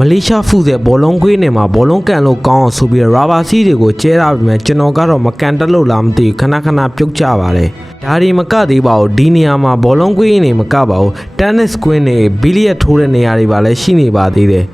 မလေးရှားဖူးတဲ့ဘောလုံးခွေးနေမှာဘောလုံးကန်လို့ကောင်းအောင်ဆိုပြီးတော့ရာဘာစီးတွေကိုကျဲရပြီမဲ့ကျွန်တော်ကတော့မကန်တက်လို့လားမသိဘူးခဏခဏပြုတ်ကြပါတယ်ဒါဒီမကသေးပါဘူးဒီနေရာမှာဘောလုံးခွေးနေမကပါဘူးတက်နစ်ကွင်းနေဘီလီယက်ထိုးတဲ့နေရာတွေပါလည်းရှိနေပါသေးတယ်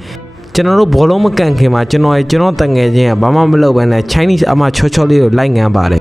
ကျွန်တော်တို့ဘောလုံးမကန်ခင်မှာကျွန်တော်ရဲ့ကျွန်တော်တငယ်ချင်းကဘာမှမလုပ်ဘဲနဲ့ Chinese အမချောချောလေးကိုလိုက်ငန်းပါတယ်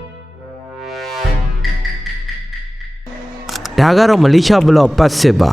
ဒါကတော့မလေးရှားဘလော့ပတ်စစ်ပါ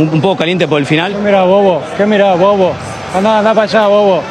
un, un poco caliente por el final. ¿Qué mira, bobo? ¿Qué mira, bobo? Anda, anda para allá, bobo.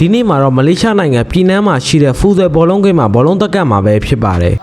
ဒီနေ့မှာတော့မလေးရှားနိုင်ငံပြည်နှံမှာရှိတဲ့ဖူးဆယ်ဘောလုံးကိန်းမှာဘောလုံးတက်ကမှာပဲဖြစ်ပါတယ်။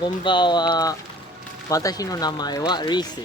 ဂွန်ဘာဝါဘာတာရှိနိုနာမေဝါရီစီ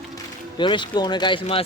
။ယောရရှိကိုနဂိုင်းစမတ်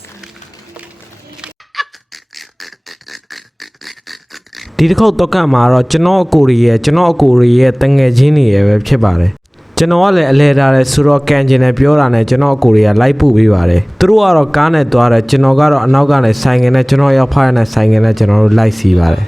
ဒီတစ်ခေါက်တော့ကမှာတော့ကျွန်တော်အကိုရီရဲ့ကျွန်တော်အကိုရီရဲ့တငယ်ချင်းတွေရဲ့ပဲဖြစ်ပါတယ် ကျွန်တော်ကလည်းအလဲထားတယ်ဆိုတော့ကန်ကျင်တယ်ပြောတာနဲ့ကျွန်တော်အကိုရီကလိုက်ပို့ပေးပါတယ်သူတို့ကတော့ကားနဲ့သွားတယ်ကျွန်တော်ကတော့အနောက်ကနေဆိုင်ငယ်နဲ့ကျွန်တော်ရောက်ဖားရတဲ့ဆိုင်ငယ်နဲ့ကျွန်တော်တို့လိုက်စီပါတယ်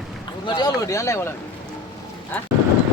မတရားလို့တရားလိုက်ပါလားဟမ်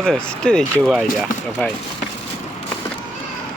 ဟုတ်တယ်စစ်တွေကျိုးပါကြာကဖိုင်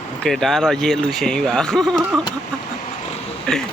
โอเคဒါကတော့ရေလူရှင်ကြီးပါ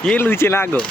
ရေလူချင်လားကို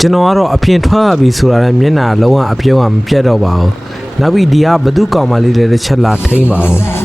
ကျွန်တော်ကတော့အပြင်ထွက်ရပြီဆိုတာနဲ့မျက်နှာလုံးဝအပြုံးကမပြတ်တော့ပါဘူးနောက်ပြီးဒီကဘသူကောင်မလေးလည်းတစ်ချက်လာထိမ့်ပါအောင်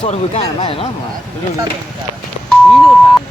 စော်ရကန်းမိုင်းနော်ဘယ်လိုလဲဒီလိုထားတယ်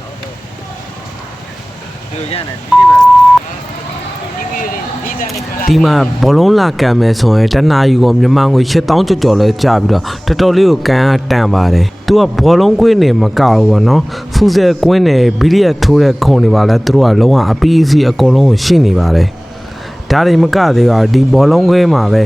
ဒီလိုရတယ်ဒီဒီပါဒီဗီဒီတန်နေခလာဒီမှာဘောလုံးလာကန်မယ်ဆိုရင်တနာယူကိုမြန်မာငွေ8000ကျော်ကျော်လဲကြာပြီးတော့တော်တော်လေးကိုကန်အတန်ပါတယ်။ तू ကဘောလုံးကွင်းနေမကောက်ဘူးပေါ့နော်။ဖူဆယ်ကွင်းနေဘီလီယက်ထိုးတဲ့ခုံတွေပါလဲသူတို့ကလုံးဝအပီးအစီအကုန်လုံးကိုရှိနေပါတယ်။ဒါတွေမကသေးပါဘူးဒီဘောလုံးကွင်းမှာပဲ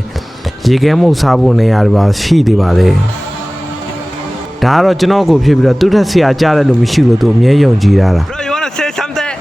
ရေခဲမှုတ်စားဖို့နေရာတွေပါရှိသေးပါလေ။ ဒါကတော့ကျွန်တော်ကိုဖြစ်ပြီးတော့သူ့ထက်ဆရာကြားတယ်လို့မရှိလို့သူအမြဲယုံကြည်တာလား Bro you wanna say something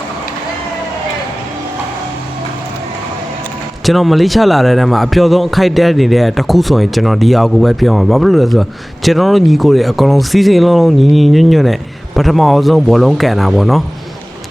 ကျွန်တော်မလေးရှားလာတဲ့တည်းမှာအပျော်ဆုံးအခိုက်အတန့်နေတဲ့တစ်ခုဆိုရင်ကျွန်တော်ဒီအောက်ကိုပဲပြောမှာဘာဖြစ်လို့လဲဆိုတော့ကျွန်တော်တို့ညီကိုတွေအကုန်လုံးစီးစိမ်လုံးလုံးညီညီညွတ်ညွတ်နဲ့ပထမအဆုံးဘောလုံးကန်တာပေါ့နော်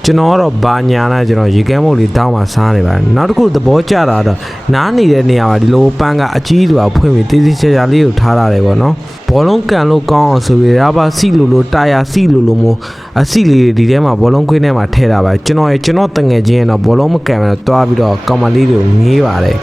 ကျွန်တော်ကတော့ဘာညာနဲ့ကျွန်တော်ရေကမ်းမုတ်လေးတောင်းမှစားနေပါတယ်နောက်တစ်ခုသဘောကျတာတော့နားနေတဲ့နေရာမှာဒီလိုပန်းကအကြီးတူအောင်ဖွင့်ပြီးတေးသေးချာချာလေးကိုထားရတယ်ပေါ့နော်ဘောလုံးကန်လို့ကောင်းအောင်ဆိုပြီးရာဘာစီလိုလိုတာယာစီလိုလိုမျိုးအစီလေးတွေဒီထဲမှာဘောလုံးခွင်းထဲမှာထည့်တာပါကျွန်တော်ရဲ့ကျွန်တော်တငယ်ချင်းရဲ့တော့ဘောလုံးမကန်ဘူးတော့တွားပြီးတော့ကောင်မလေးတွေကိုငေးပါတယ်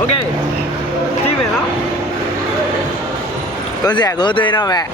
Okay ကြည့်မယ်နော်ကိုစရာကိုသွေးတော့မယ်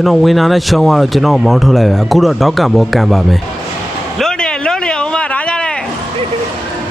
ကျွန်တော်ဝင်လာတဲ့ရှောင်းကတော့ကျွန်တော်ကိုမောင်းထုတ်လိုက်ပဲအခုတော့ဒေါက်ကန်ဘောကန်ပါမယ် လွတ်နေလွတ်နေအောင်မဒါကြတဲ့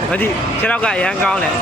မကြည့်ခြေတော့ကရမ်းကောင်းတယ်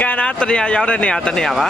ကန်နာတနေရာရောက်တဲ့နေရာတနေရာပါ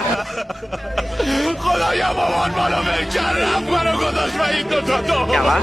خدایا مامان بالا ول کردم منو گذاشت و این دوتا تو ရပါ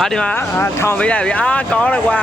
အာဒီမှာအာထောင်ပေးလိုက်ပြီအာကောင်းတယ်ကွာ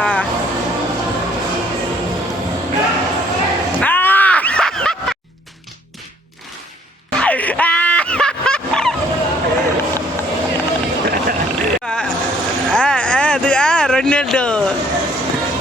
နယ်ဒို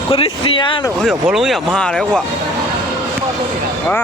ခရစ္စတီယာနိုဟိုဘောလုံးရမှားတယ်ကွာအာ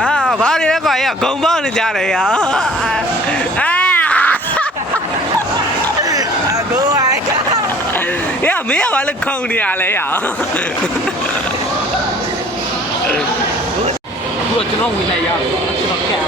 အာဘာတွေလဲကွာရဂုံပေါက်နေကြတယ်ရအာအကိုအိုင်ရမင်းကဘာလို့ခုံနေရလဲရအခုကျွန်တော်ဝင်လိုက်ရပြီကျွန်တော်ကဲ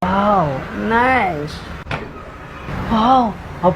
wow, nice. Wow, học.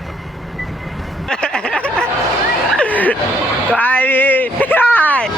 Có ai đi? Có ai?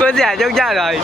Có rẻ trong nhà rồi.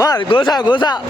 ဘောဘောကိုစားကိုစား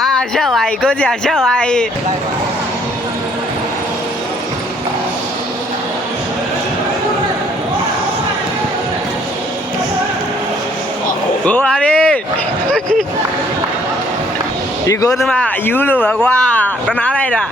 အာရှောက်ပါ යි ကိုစရာရှောက်ပါ යි ကိုပါပြီဒီကိုသမားယူလို့ပါကွာတနာလိုက်တာ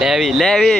လဲပြီလဲပြီ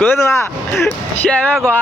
ကိုသမားရှယ်ပဲကွာ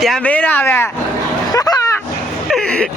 ပြန်ပေးတာပဲ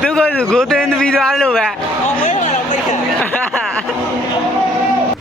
သူကသူကိုသွင်းပြီးသွားလို့ပဲအောင်ဝဲလာတော့ပြိတ်တယ်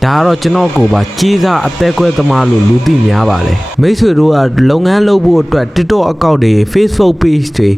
ဒါကတော့ကျွန်တော်ကိုပါကြီးစားအသက်ကွဲသမားလို့လူသိများပါတယ်မိတ်ဆွေတို့ကလုပ်ငန်းလုပ်ဖို့အတွက် TikTok account တွေ Facebook page တွေ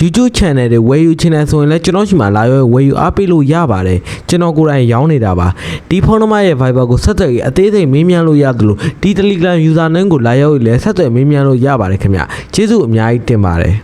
YouTube channel တွေဝယ်ယူချင်တယ်ဆိုရင်လည်းကျွန်တော်ရှိမှလာရွယ်ဝယ်ယူအားပေးလို့ရပါတယ်ကျွန်တော်ကိုယ်တိုင်ရောင်းနေတာပါဒီဖုန်းနံပါတ်ရဲ့ Viber ကိုဆက်သွယ်ပြီးအသေးစိတ်မေးမြန်းလို့ရတယ်လို့ဒီ Telegram user name ကိုလာရောက်ပြီးလည်းဆက်သွယ်မေးမြန်းလို့ရပါတယ်ခင်ဗျကျေးဇူးအများကြီးတင်ပါတယ်